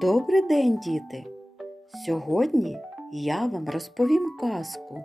Добрий день, діти! Сьогодні я вам розповім казку,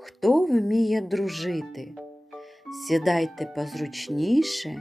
хто вміє дружити. Сідайте позручніше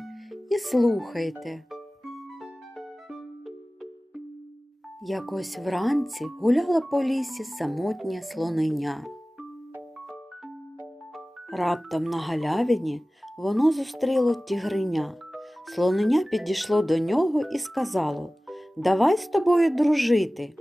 і слухайте. Якось вранці гуляла по лісі самотнє слонення. Раптом на галявині воно зустріло тігриня. Слонення підійшло до нього і сказало Давай з тобою дружити.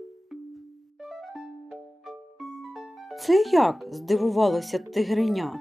Це як? здивувалося тигриня.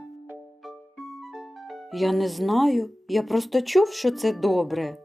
Я не знаю, я просто чув, що це добре.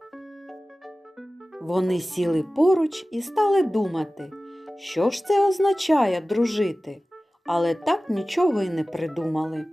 Вони сіли поруч і стали думати, що ж це означає дружити, але так нічого й не придумали.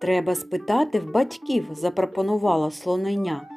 Треба спитати в батьків, запропонувала слонення.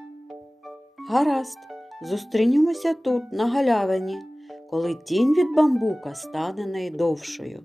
Гаразд, зустрінемося тут, на галявині, коли тінь від бамбука стане найдовшою.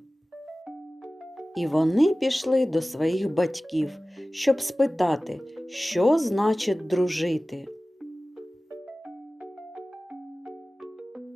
І вони пішли до своїх батьків, щоб спитати, що значить дружити.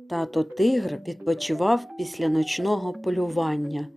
Тато тигр відпочивав після ночного полювання.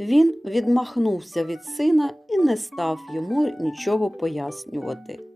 Він відмахнувся від сина і не став йому нічого пояснювати.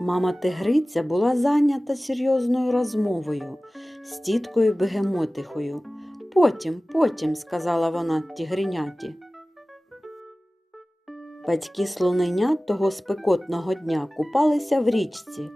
Мама тигриця була зайнята серйозною розмовою з тіткою бегемотихою. Потім, потім, сказала вона тігриняті. Батьки слонення того спекотного дня купалися в річці.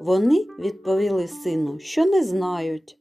Вони відповіли сину, що не знають.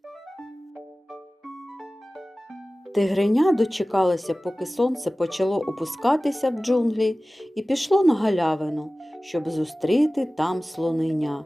Тигриня дочекалася, поки сонце почало опускатися в джунглі, і пішло на галявину, щоб зустріти там слонення.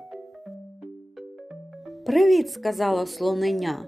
Привіт, сказала слонення.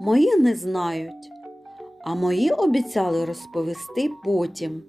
Мої не знають, а мої обіцяли розповісти потім.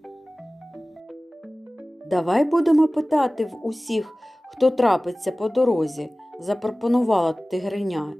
Давай будемо питати в усіх, хто трапиться по дорозі, запропонувала тигриня,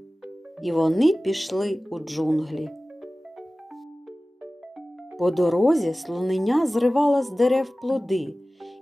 і вони пішли у джунглі. По дорозі слонення зривала з дерев плоди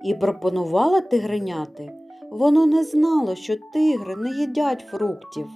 і пропонувала тигриняти. Воно не знало, що тигри не їдять фруктів.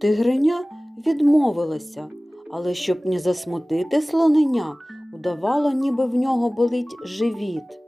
Тигриня відмовилася, але щоб не засмутити слонення, удавало, ніби в нього болить живіт.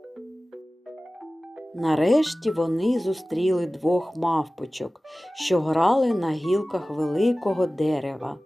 Нарешті вони зустріли двох мавпочок, що грали на гілках великого дерева.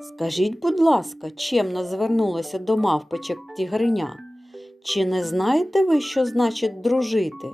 Скажіть, будь ласка, чемно звернулася до мавпочок тігриня. Чи не знаєте ви, що значить дружити?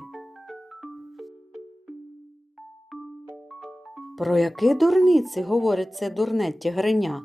Про які дурниці говорить це дурне тігриня?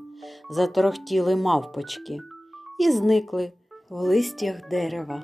заторохтіли мавпочки і зникли в листях дерева.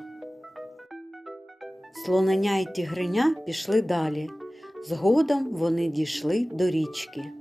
Слонення і тігриня пішли далі. Згодом вони дійшли до річки.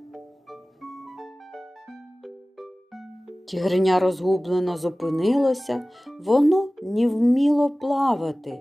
Тігриня розгублено зупинилося, воно не вміло плавати.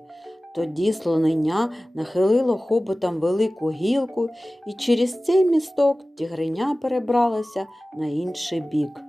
Тоді слонення нахилило хоботом велику гілку, і через цей місток тігриня перебралася на інший бік.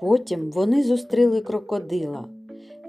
Потім вони зустріли крокодила.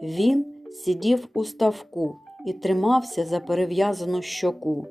Він сидів у ставку і тримався за перев'язану щоку.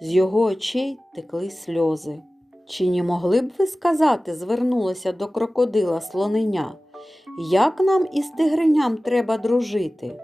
З його очей текли сльози. Чи не могли б ви сказати, звернулася до крокодила слонення, як нам із тигриням треба дружити?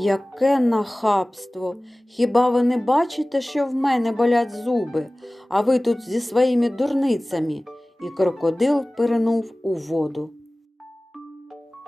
Яке нахабство! Хіба ви не бачите, що в мене болять зуби, а ви тут зі своїми дурницями? І крокодил перенув у воду.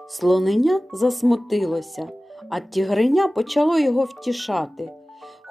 Слонення засмутилося, а тігриня почало його втішати.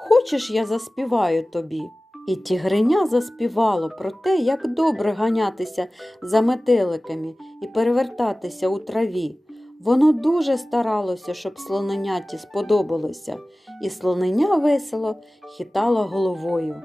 Хочеш, я заспіваю тобі? І тігриня заспівало про те, як добре ганятися за метеликами і перевертатися у траві. Воно дуже старалося, щоб слоненяті сподобалося, і слонення весело хитало головою.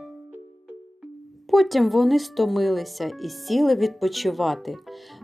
Потім вони стомилися і сіли відпочивати.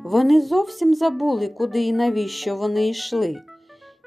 Вони зовсім забули, куди і навіщо вони йшли.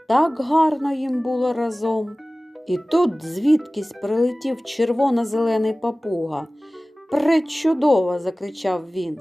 Так гарно їм було разом. І тут звідкись прилетів червоно-зелений папуга. Пречудово! закричав він.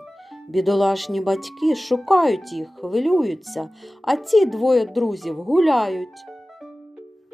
Бідолашні батьки шукають їх, хвилюються, а ці двоє друзів гуляють.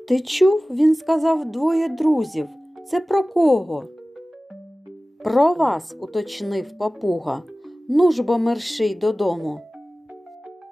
Ти чув, він сказав двоє друзів. Це про кого? Про вас, уточнив папуга. Ну ж бо мерщій додому.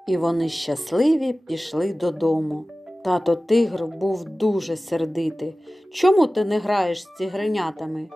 І вони щасливі пішли додому. Тато тигр був дуже сердитий. Чому ти не граєш з тігренятами?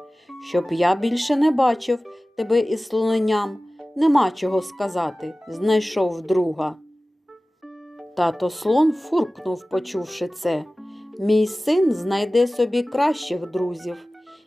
Щоб я більше не бачив тебе із слоненям. Нема чого сказати, знайшов друга. Тато слон фуркнув, почувши це. Мій син знайде собі кращих друзів,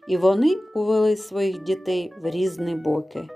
і вони увели своїх дітей в різні боки.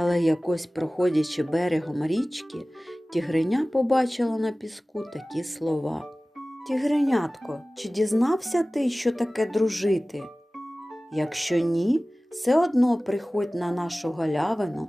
Але якось, проходячи берегом річки, тігриня побачила на піску такі слова. Тігренятко, чи дізнався ти, що таке дружити? Якщо ні, все одно приходь на нашу галявину,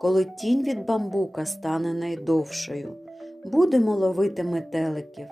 коли тінь від бамбука стане найдовшою. Будемо ловити метеликів.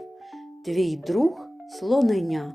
Твій друг слоненя.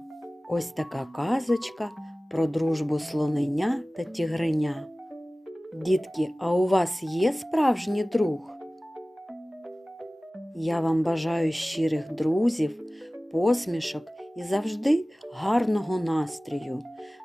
Ось така казочка про дружбу слоненя та тігреня. Дітки, а у вас є справжній друг? Я вам бажаю щирих друзів, посмішок і завжди гарного настрію.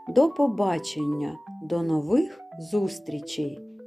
До побачення, до нових зустрічей!